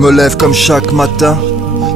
me lève comme chaque matin,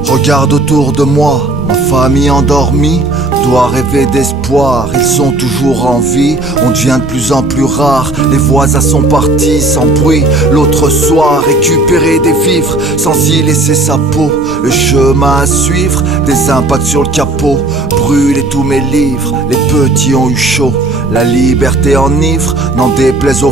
regarde autour de moi, ma famille endormie doit rêver d'espoir, ils sont toujours en vie, on devient de plus en plus rare, les voisins sont partis sans bruit, l'autre soir récupérer des vivres sans y laisser sa peau, le chemin à suivre, des impacts sur le capot, brûler tous mes livres, les petits ont eu chaud. La liberté enivre, n'en déplaise aux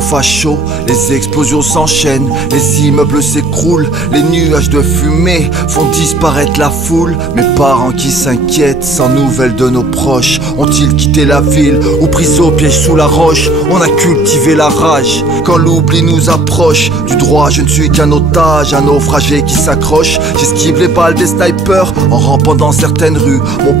fachos. Les explosions s'enchaînent, les immeubles s'écroulent, les nuages de fumée font disparaître la foule. Mes parents qui s'inquiètent, sans nouvelles de nos proches, ont-ils quitté la ville ou pris au piège sous la roche? On a cultivé la rage quand l'oubli nous approche. Du droit, je ne suis qu'un otage, un naufragé qui s'accroche. J'esquive les balles des snipers en rampant dans certaines rues. Mon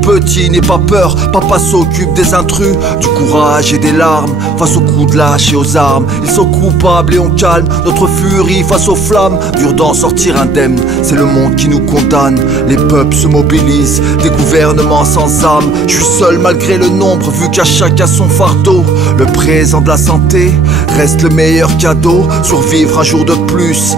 petit n'est pas peur, papa s'occupe des intrus, du courage j'ai des larmes face aux coups de lâche et aux armes. Ils sont coupables et on calme notre furie face aux flammes. Dur d'en sortir indemne, c'est le monde qui nous condamne. Les peuples se mobilisent, des gouvernements sans âme. Je suis seul malgré le nombre, vu qu'à chacun son fardeau. Le présent de la santé reste le meilleur cadeau. Survivre un jour de plus,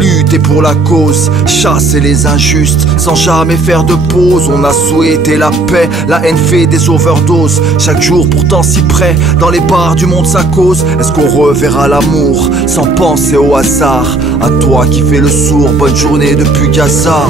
lutter pour la cause, chasser les injustes sans jamais faire de pause. On a souhaité la paix, la haine fait des overdoses. Chaque jour pourtant si près, dans les bars du monde sa cause. Est-ce qu'on reverra l'amour sans penser au hasard? À toi qui fais le sourd, bonne journée depuis Gaza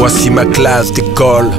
Voici ma classe d'école.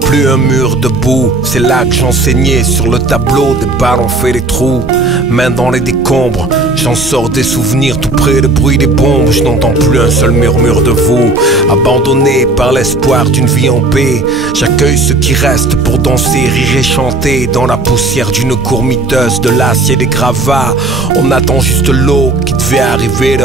Plus un mur debout, c'est là que j'enseignais sur le tableau des ballons fait les trous. Main dans les décombres, J'en sors des souvenirs tout près le bruit des bombes. Je n'entends plus un seul murmure de vous. Abandonné par l'espoir d'une vie en paix. J'accueille ceux qui restent pour danser, rire et chanter. Dans la poussière d'une courmiteuse, de l'acier des gravats. On attend juste l'eau qui devait arriver de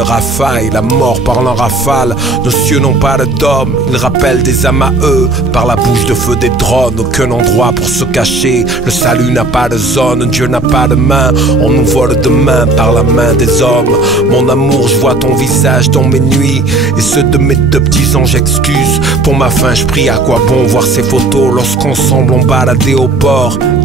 rafale. La mort parle en rafale. Nos cieux n'ont pas de dôme. Ils rappellent des âmes à eux. Par la bouche de feu des drones. Aucun endroit pour se cacher. Le salut n'a pas de zone. Dieu n'a pas de main. On nous vole demain par la main des hommes. Mon amour, je vois ton visage dans mes nuits et ceux de mes deux petits anges excuse Pour ma fin, je prie à quoi bon voir ces photos lorsqu'ensemble on baladait au port.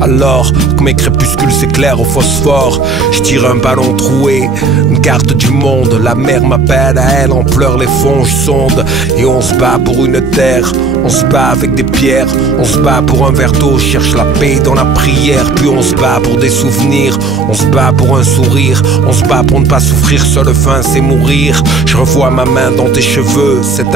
Alors que mes crépuscules s'éclairent au phosphore, je tire un ballon troué, une carte du monde. La mer m'appelle à elle, en pleurs les fonds, je sonde et on se bat pour une terre. On se bat avec des pierres, on se bat pour un verre d'eau, cherche la paix dans la prière, puis on se bat pour des souvenirs, on se bat pour un sourire, on se pour ne pas souffrir, seule fin c'est mourir. Je revois ma main dans tes cheveux, cet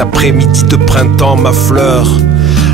après-midi de printemps, ma fleur.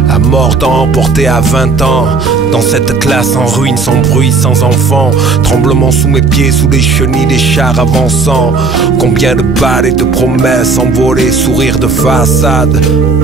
La mort t'a emporté à 20 ans Dans cette classe en ruine, sans bruit, sans enfant Tremblement sous mes pieds, sous les chenilles des chars avançant Combien de balles et de promesses envolées, sourire de façade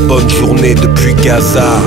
Bonne journée depuis Gaza